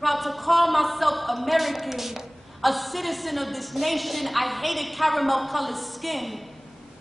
Proud to call myself American, a citizen of this nation. I hated caramel colored skin.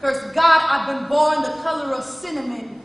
Curse God, I've been born the color of cinnamon.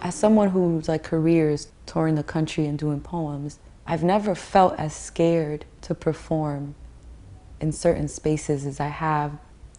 As someone whose like career is touring the country and doing poems, I've never felt as scared to perform in certain spaces as I have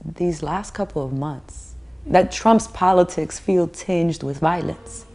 these last couple of months. That Trump's politics feel tinged with violence.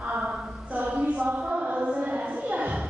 Um, so please welcome Elizabeth Garcia.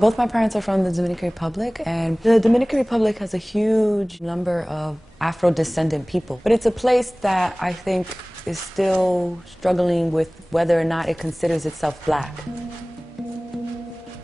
Both my parents are from the Dominican Republic, and the Dominican Republic has a huge number of Afro descendant people. But it's a place that I think is still struggling with whether or not it considers itself black.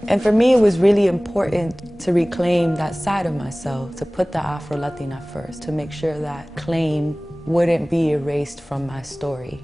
And for me, it was really important to reclaim that side of myself, to put the Afro Latina first, to make sure that claim wouldn't be erased from my story.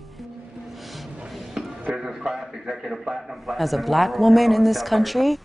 Business class, executive platinum, platinum. As a black woman in this country,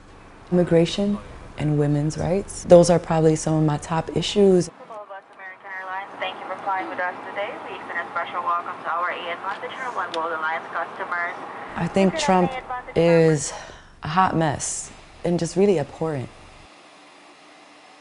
immigration and women's rights, those are probably some of my top issues. American Airlines. Thank you for flying with us today. We extend a special welcome to our A and One World Alliance customers. I think Trump is a hot mess and just really abhorrent.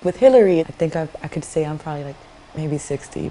With Hillary, I think I, I could say I'm probably like maybe 60%,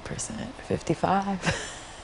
55,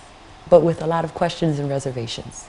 but with a lot of questions and reservations.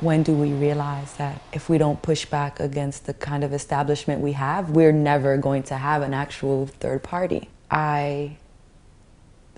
When do we realize that if we don't push back against the kind of establishment we have, we're never going to have an actual third party? I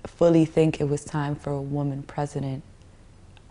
fully think it was time for a woman president.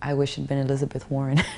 I wish it'd been Elizabeth Warren.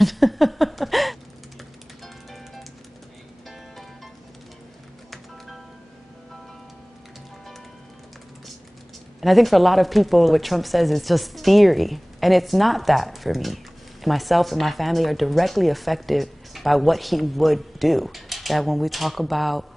And I think for a lot of people, what Trump says is just theory. And it's not that for me. Myself and my family are directly affected by what he would do. That when we talk about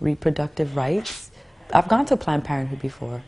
reproductive rights, I've gone to Planned Parenthood before.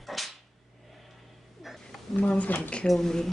Mom's gonna kill me.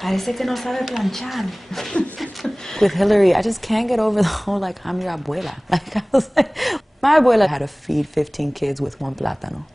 Parece que no sabe planchar. With Hillary, I just can't get over the whole like, I'm your abuela. Like, I was like, my abuela had to feed 15 kids with one plátano.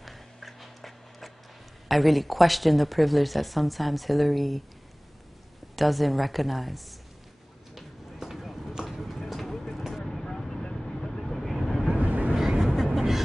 I really question the privilege that sometimes Hillary doesn't recognize.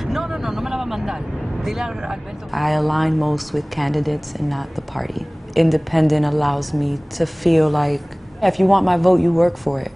No, no, no, no me la va a mandar. Dile a Alberto. I align most with candidates and not the party. Independent allows me to feel like if you want my vote, you work for it.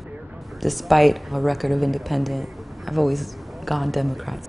Despite a record of independent, I've always gone Democrats.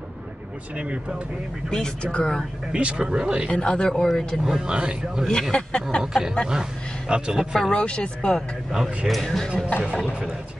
What's the name of your book? Beast Girl Beast Girl, really? and other origin. Oh my. What a name. Oh, okay. Wow. I'll have to look for that. Ferocious book. Okay. Have to look for that.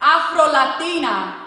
Afro Latina,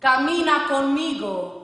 camina conmigo.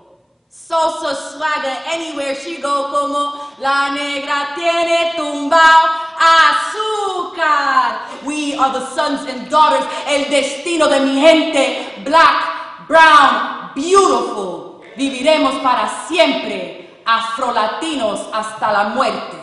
Salsa swagger anywhere she go como la negra tiene tumbao azúcar. We are the sons and daughters, el destino de mi gente, black, brown, beautiful. Viviremos para siempre, afrolatinos hasta la muerte.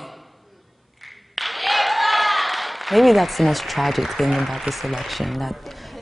Maybe that's the most tragic thing about this election that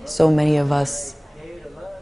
so many of us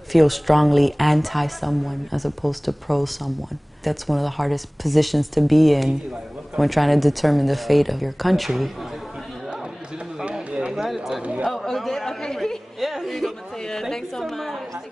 feel strongly anti someone as opposed to pro someone. That's one of the hardest positions to be in when trying to determine the fate of your country. Oh, oh, did? Okay. Yeah. Thanks so much.